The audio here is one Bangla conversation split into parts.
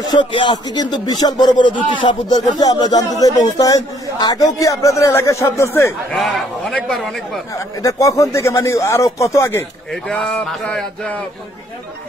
দর্শক আজকে কিন্তু বিশাল বড় বড় দুটি সাপ উদ্ধার করছে আমরা জানতে চাইব হুসাইন আগেও কি আপনাদের এলাকায় সাপ ধরছে? হ্যাঁ অনেকবার অনেকবার। এটা কখন থেকে মানে আরও কত আগে? এটা প্রায় আজ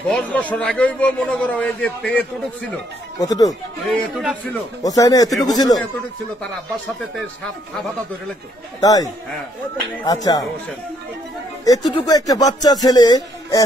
দশ বছর আগে হইব মনে করো এই যে এতটুক ছিল। কতটুক? এতটুক ছিল। হোসাইনে এতটুকু ছিল? এতটুক ছিল তার আব্বার সাথে সাপ সাপ ধরে লাগতো। তাই? হ্যাঁ। আচ্ছা। এতটুকু একটা বাচ্চা ছেলে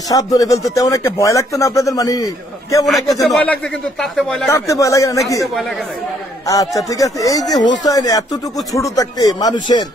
সাপ ধরে ফেলতো তেমন একটা ভয় লাগতো না আপনাদের? মানে কেমন একটা ভয় লাগছে কিন্তু তাতে ভয় লাগে না নাকি? আচ্ছা ঠিক আছে। এই যে হোসাইন এতটুকু ছোট থাকতে মানুষের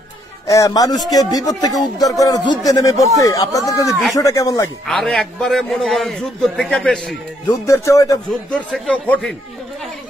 মানুষকে বিপদ থেকে উদ্ধার করার যুদ্ধে নেমে পড়ছে আপনাদের কাছে বিষয়টা কেমন লাগে? আরে একবারে মনে করেন যুদ্ধ থেকে বেশি। যুদ্ধের চেয়েও এটা যুদ্ধের থেকেও কঠিন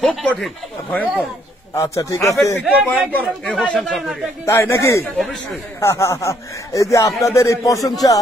খুব কঠিন। ভয়ঙ্কর। আচ্ছা ঠিক আছে। হোসেন তাই নাকি? এই যে আপনাদের এই প্রশংসা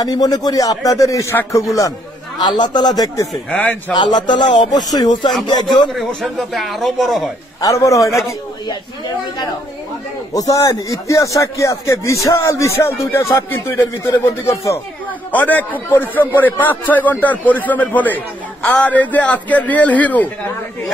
আমি মনে করি আপনাদের এই সাক্ষ্যগুলান আল্লাহ তালা দেখতেছে। হ্যাঁ, আল্লাহ তালা অবশ্যই হোসাইনকে আমরা একজন হোসেন যাতে আরও বড় হয়। আরও বড় হয় নাকি? হোসাইন ইতিহাস সাক্ষী আজকে বিশাল বিশাল দুইটা সাপ কিন্তু এটার ভিতরে বন্দী করছ। অনেক পরিশ্রম করে পাঁচ ছয় ঘণ্টার পরিশ্রমের ফলে আর এই যে আজকে রিয়েল হিরো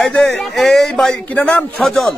এই যে এই ভাই কিনা নাম? সজল।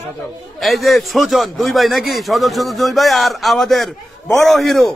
এই যে সুজন দুই ভাই নাকি? সজল সুজন দুই ভাই আর আমাদের বড় হিরো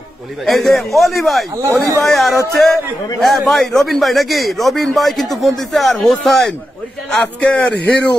এই যে অলি ভাই। অলি ভাই আর হচ্ছে হ্যাঁ, ভাই রবিন ভাই নাকি? রবিন ভাই কিন্তু ফোন দিচ্ছে আর হোসাইন। আজকের হিরো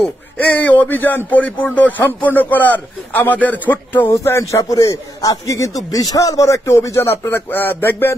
এই অভিযান পরিপূর্ণ, সম্পূর্ণ করার আমাদের ছোট্ট হোসাইন সাপুরে আজকে কিন্তু বিশাল বড় একটা অভিযান আপনারা দেখবেন।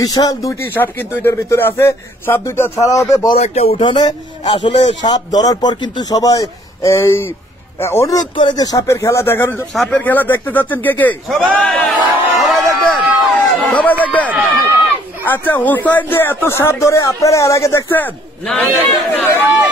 বিশাল দুইটি সাপ কিন্তু এটার ভিতরে আছে। সাপ দুইটা ছাড়া হবে, বড় একটা উঠানে। আসলে সাপ ধরার পর কিন্তু সবাই এই অনুরোধ করে যে সাপের খেলা দেখানোর সাপের খেলা দেখতে যাচ্ছেন কে কে? সবাই! দেখবেন! সবাই দেখবেন! আচ্ছা হুসাইন যে এত সাপ ধরে, আপনারা এর আগে দেখছেন?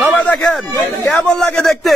সবাই দেখেন কেমন লাগে দেখতে?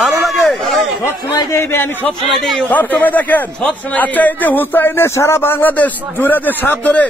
ভালো লাগে? সব সময় দেবে আমি সব সময় দেই সব সময় দেখেন। সব সময় আচ্ছা এই যে হুসাইনের সারা বাংলাদেশ জুড়ে যে সাপ ধরে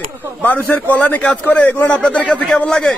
মানুষের কল্যাণে কাজ করে এগুলো আপনাদের কাছে কেমন লাগে?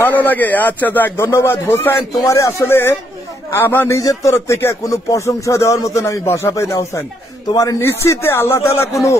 ভালো লাগে। আচ্ছা যাক ধন্যবাদ। হোসাইন তোমারে আসলে আমার নিজের তরফ থেকে কোনো প্রশংসা দেওয়ার মতন আমি বাসা পাই না হোসেন তোমার নিশ্চিত আল্লাহ তালা কোনো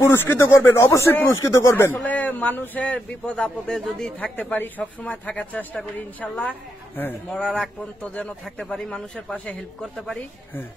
পুরস্কৃত করবেন অবশ্যই পুরস্কৃত করবেন। মানুষের বিপদ আপদে যদি থাকতে পারি সবসময় থাকার চেষ্টা করি ইনশাল্লাহ হ্যাঁ। মরার আগ পর্যন্ত যেন থাকতে পারি মানুষের পাশে হেল্প করতে পারি হ্যাঁ।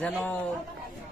যেন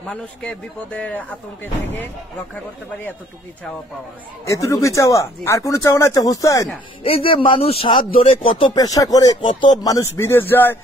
মানুষকে বিপদের আতঙ্কে থেকে রক্ষা করতে পারি এতটুকুই চাওয়া পাওয়া আছে। এতটুকুই চাওয়া? আর কোনো চাওয়া না? আচ্ছা হোসেন এই যে মানুষ হাত ধরে কত পেশা করে কত মানুষ বিদেশ যায়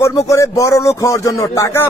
কর্ম করে বড় লোক হওয়ার জন্য টাকা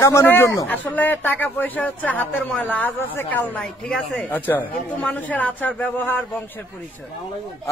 কামানোর জন্য? আসলে টাকা পয়সা হচ্ছে হাতের ময়লা আজ আছে কাল নাই ঠিক আছে? আচ্ছা। কিন্তু মানুষের আচার ব্যবহার বংশের পরিচয়।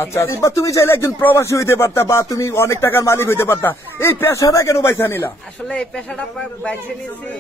আচ্ছা বা তুমি চাইলে একজন প্রবাসী হইতে পারতা বা তুমি অনেক টাকার মালিক হইতে পারতা। এই পেশাটা কেন বাইসা নিলা? আসলে এই পেশাটা বেছে নিয়েছি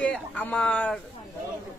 আমার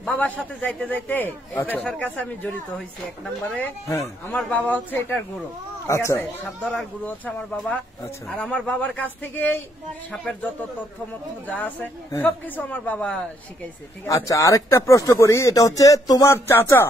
বাবার সাথে যাইতে যাইতে এই আচ্ছা। পেশার কাছে আমি জড়িত হয়েছি এক নম্বরে হ্যাঁ। আমার বাবা হচ্ছে এটার গুরু ঠিক আচ্ছা। আছে সাপ ধরার গুরু হচ্ছে আমার বাবা আচ্ছা। আর আমার বাবার কাছ থেকেই সাপের যত তথ্য মথ্য যা আছে হ্যাঁ। সবকিছু আমার বাবা শিখাইছে ঠিক আছে আচ্ছা আরেকটা প্রশ্ন করি এটা হচ্ছে তোমার চাচা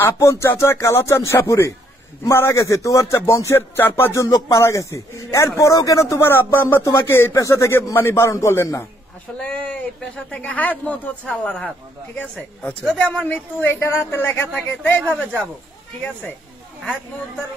আপন চাচা কালাচান সাপুরে মারা গেছে তোমার বংশের চার পাঁচজন লোক মারা গেছে এরপরেও কেন তোমার আব্বা আম্মা তোমাকে এই পেশা থেকে মানে বারণ করলেন না আসলে এই পেশা থেকে হায়াত মত হচ্ছে আল্লাহর হাত ঠিক আছে আচ্ছা। যদি আমার মৃত্যু এটার হাতে লেখা থাকে তো এইভাবে যাব ঠিক আছে হায়াত মুহূর্তের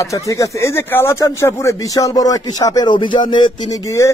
আচ্ছা ঠিক আছে। এই যে কালাচান সাপুরে বিশাল বড় একটি সাপের অভিযানে তিনি গিয়ে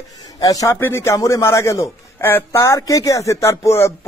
সাপেরই কামড়ে মারা গেল। তার কে কে আছে? তার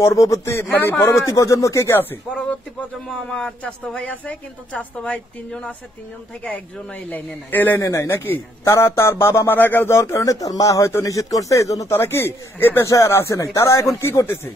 পরবর্তী মানে পরবর্তী প্রজন্ম কে কে আছে? পরবর্তী প্রজন্ম আমার চাস্তো ভাই আছে কিন্তু চাস্তো ভাই তিনজন আছে তিনজন থেকে একজন এই লাইনে নাই। এই লাইনে নাই নাকি? তারা তার বাবা মারা গেল যাওয়ার কারণে তার মা হয়তো নিষেধ করছে এই জন্য তারা কি এই পেশায় আর আসে নাই? তারা এখন কি করতেছে?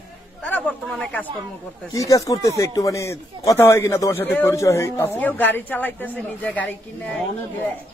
তারা বর্তমানে কাজকর্ম করতেছে। কি কাজ করতেছে একটু মানে কথা হয় কিনা তোমার সাথে পরিচয় হয় আছে? কেউ গাড়ি চালাইতেছে নিজে গাড়ি কিনে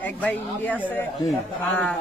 এক ভাই ইন্ডিয়া আছে আর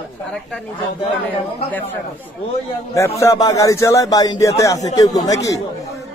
নিজের দোকানে ব্যবসা করছে। ব্যবসা বা গাড়ি চালায় বা ইন্ডিয়াতে আছে কেউ কেউ নাকি?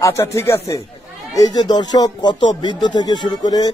আচ্ছা ঠিক আছে। এই যে দর্শক, কত বৃদ্ধ থেকে শুরু করে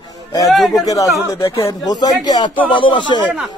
যুবকের আসলে দেখেন হোসেনকে এত ভালোবাসে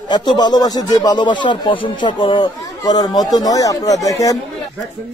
এত ভালোবাসে যে ভালোবাসার প্রশংসা করা- করার মতো নয়, আপনারা দেখেন।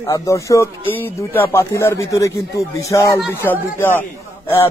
আর দর্শক, এই দুইটা পাতিলার ভিতরে কিন্তু বিশাল বিশাল দুইটা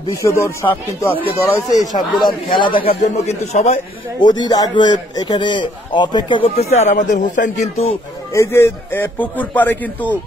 বিষধর সাপ কিন্তু আজকে ধরা হয়েছে। এই সাপগুলার খেলা দেখার জন্য কিন্তু সবাই অধীর আগ্রহে এখানে অপেক্ষা করতেছে। আর আমাদের হোসেন কিন্তু এই যে পুকুর পাড়ে কিন্তু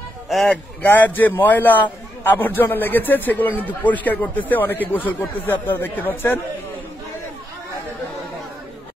গায়ের যে ময়লা আবর্জনা লেগেছে সেগুলো কিন্তু পরিষ্কার করতেছে অনেকে গোসল করতেছে আপনারা দেখতে পাচ্ছেন।